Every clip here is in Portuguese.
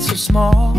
so small.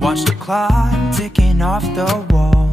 Watch the clock ticking off the wall.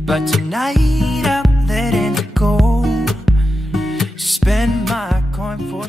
But tonight I'm letting it go. Spend my coin for.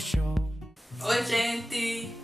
Oi, gente!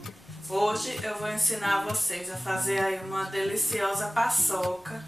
Hoje eu vou ensinar vocês a fazer aí uma deliciosa paçoca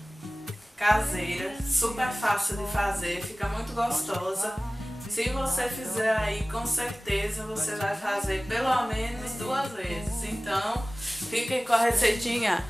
caseira, super fácil de fazer, fica muito gostosa. Se você fizer aí, com certeza você vai fazer pelo menos duas vezes. Então, fiquem com a receitinha.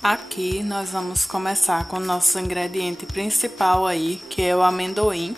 Aqui nós vamos começar com o nosso ingrediente principal aí, que é o amendoim.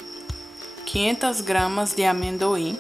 500 gramas de amendoim.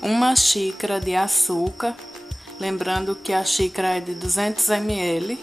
Uma xícara de açúcar, lembrando que a xícara é de 200 ml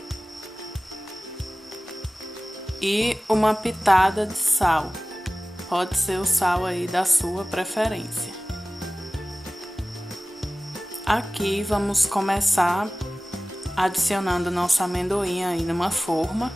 e uma pitada de sal. Pode ser o sal aí da sua preferência. Aqui vamos começar adicionando nosso amendoim aí numa forma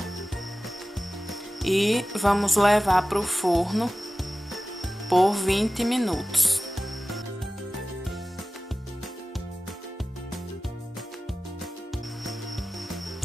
e vamos levar para o forno por 20 minutos.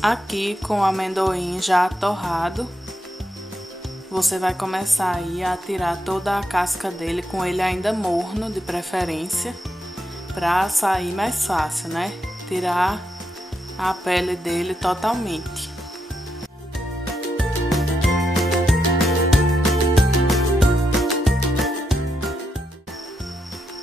Aqui com o amendoim já torrado, você vai começar aí a tirar toda a casca dele com ele ainda morno, de preferência, para sair mais fácil, né? Tirar a pele dele totalmente.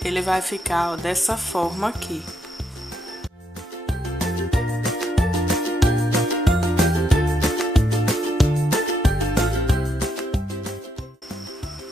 Ele vai ficar dessa forma aqui.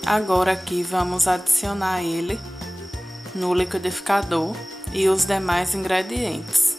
Agora aqui vamos adicionar ele no liquidificador e os demais ingredientes.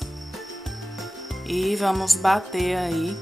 E vamos bater aí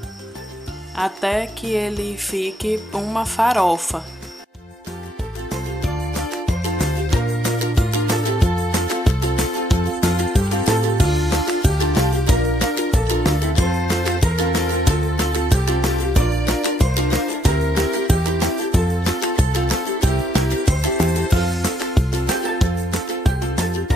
até que ele fique uma farofa.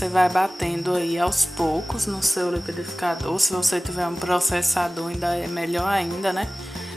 Você vai batendo aí aos poucos no seu liquidificador. Se você tiver um processador, ainda é melhor ainda, né?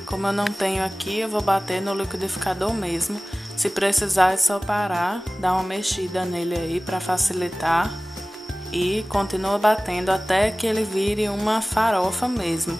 Como eu não tenho aqui, eu vou bater no liquidificador mesmo. Se precisar, é só parar, dar uma mexida nele aí para facilitar. E continua batendo até que ele vire uma farofa mesmo.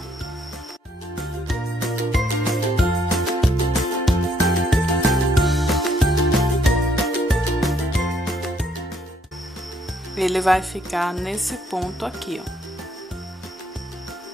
Ele vai ficar nesse ponto aqui, ó.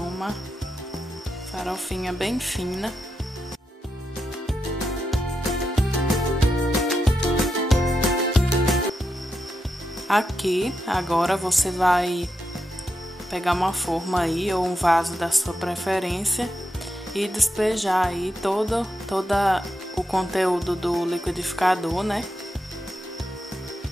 Uma farofinha bem fina. Aqui, agora você vai pegar uma forma aí ou um vaso da sua preferência e despejar aí todo toda o conteúdo do liquidificador, né?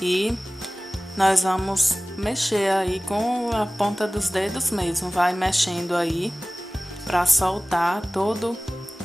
E nós vamos mexer aí com a ponta dos dedos mesmo, vai mexendo aí para soltar todo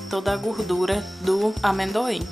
toda a gordura do amendoim.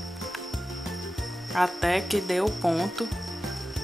Até que dê o ponto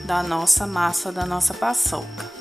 da nossa massa da nossa paçoca.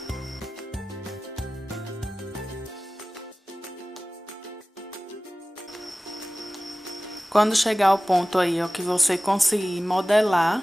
Quando chegar ao ponto aí, ó, que você conseguir modelar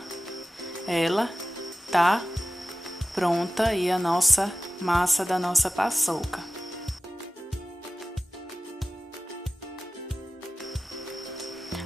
ela, tá? Pronta aí a nossa massa da nossa paçoca.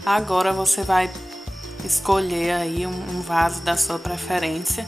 Agora você vai escolher aí um, vaso da sua preferência.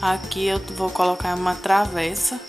Aqui eu vou colocar uma travessa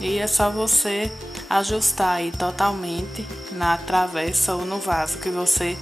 E é só você ajustar aí totalmente na travessa ou no vaso que você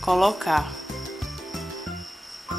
colocar.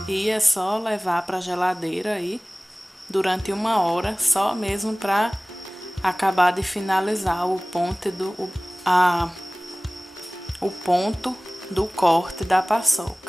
E é só levar para geladeira aí durante uma hora, só mesmo para acabar de finalizar o ponto do o, a, o ponto do corte da paçoca.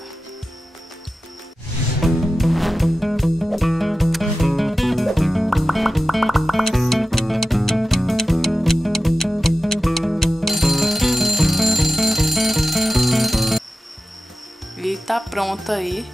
Pronta aí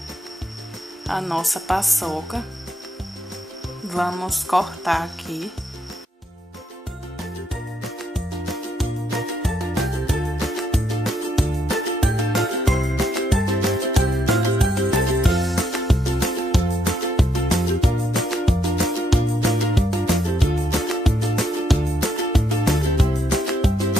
a nossa paçoca. Vamos cortar aqui.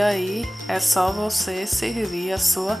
E aí é só você servir a sua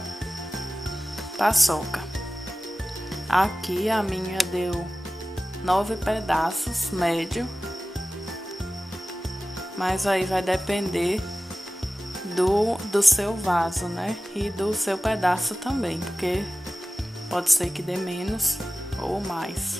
paçoca. Aqui a minha deu nove pedaços, médio. Mas aí vai depender do, do seu vaso, né? E do seu pedaço também, porque pode ser que dê menos ou mais.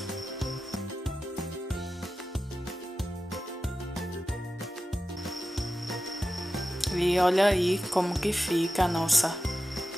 E olha aí como que fica a nossa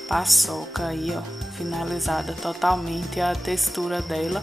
paçoca aí, ó, finalizada totalmente a textura dela.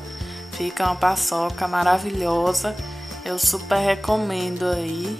Fica uma paçoca maravilhosa. Eu super recomendo aí.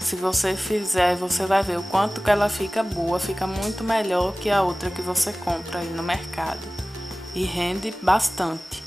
Se você fizer, você vai ver o quanto que ela fica boa, fica muito melhor que a outra que você compra aí no mercado. E rende bastante.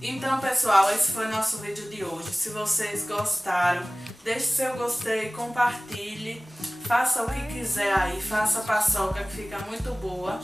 Então, pessoal, esse foi nosso vídeo de hoje. Se vocês gostaram, deixe seu gostei, compartilhe, faça o que quiser aí, faça paçoca que fica muito boa.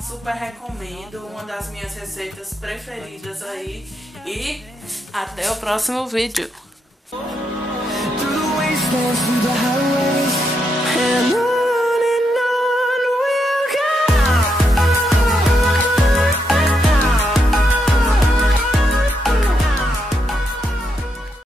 Super recomendo, uma das minhas receitas preferidas aí. E até o próximo vídeo.